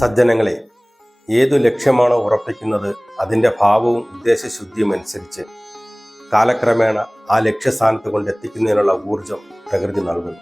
സജ്ജനങ്ങളെ ഏതു ലക്ഷ്യമാണോ ഉറപ്പിക്കുന്നത് അതിന്റെ ഭാവവും ഉദ്ദേശശുദ്ധിയും അനുസരിച്ച് കാലക്രമേണ ആ ലക്ഷ്യസ്ഥാനത്ത് കൊണ്ടെത്തിക്കുന്നതിനുള്ള ഊർജം പ്രകൃതി നൽകുന്നു.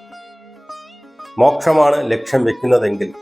മോക്ഷമാണ് ലക്ഷ്യം വെക്കുന്നതെങ്കിൽ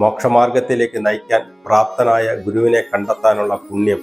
മോക്ഷമാർഗത്തിലേക്ക് നയിക്കാൻ പ്രാപ്തനായ ഗുരുവിനെ കണ്ടെത്താനുള്ള പുണ്യം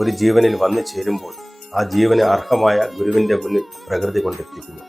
ഒരു ജീവനിൽ വന്നു ചേരുമ്പോൾ ആ ജീവന് അർഹമായ ഗുരുവിന്റെ മുന്നിൽ പ്രകൃതി കൊണ്ടെത്തിക്കുന്നു.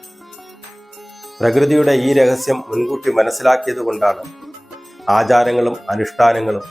പ്രകൃതിയുടെ ഈ രഹസ്യം മുൻകൂട്ടി മനസ്സിലാക്കിയത് കൊണ്ടാണ് ആചാരങ്ങളും അനുഷ്ഠാനങ്ങളും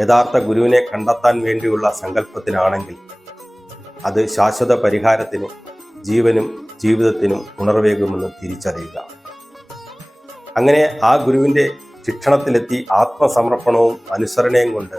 യഥാർത്ഥ ഗുരുവിനെ കണ്ടെത്താൻ വേണ്ടിയുള്ള സങ്കല്പത്തിനാണെങ്കിൽ അത് ശാശ്വത പരിഹാരത്തിന് ജീവനും ജീവിതത്തിനും ഉണർവേകുമെന്ന് തിരിച്ചറിയുക. അങ്ങനെ ആ ഗുരുവിന്റെ ശിക്ഷണത്തിലെത്തി ആത്മസമർപ്പണവും അനുസരണയും കൊണ്ട്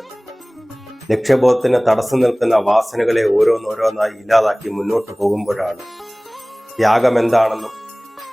ലക്ഷ്യബോധത്തിന് തടസ്സം നിൽക്കുന്ന വാസനകളെ ഓരോന്നോരോന്നായി ഇല്ലാതാക്കി മുന്നോട്ട് പോകുമ്പോഴാണ് ത്യാഗം എന്താണെന്നും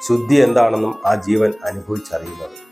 ശുദ്ധി എന്താണെന്നും ആ ജീവൻ അനുഭവിച്ചറിയുന്നത്.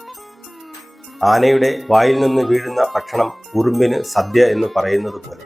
ആനയുടെ വായിൽ നിന്ന് വീഴുന്ന ഭക്ഷണം ഉറുമ്പിന് സദ്യ എന്ന് പറയുന്നത് പോലെ.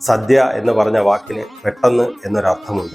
സദ്യ എന്ന് പറഞ്ഞ വാക്കിന് പെട്ടെന്ന് എന്നൊരർത്ഥമുണ്ട്.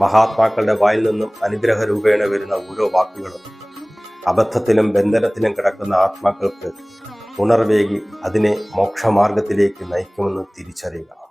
മഹാത്മാക്കളുടെ വായിൽ നിന്നും അനുഗ്രഹ രൂപേണ വരുന്ന ഓരോ വാക്കുകളും അബദ്ധത്തിലും ബന്ധനത്തിലും കിടക്കുന്ന ആത്മാക്കൾക്ക് ഉണർവേകി അതിനെ മോക്ഷമാർഗത്തിലേക്ക് നയിക്കുമെന്ന് തിരിച്ചറിയുക.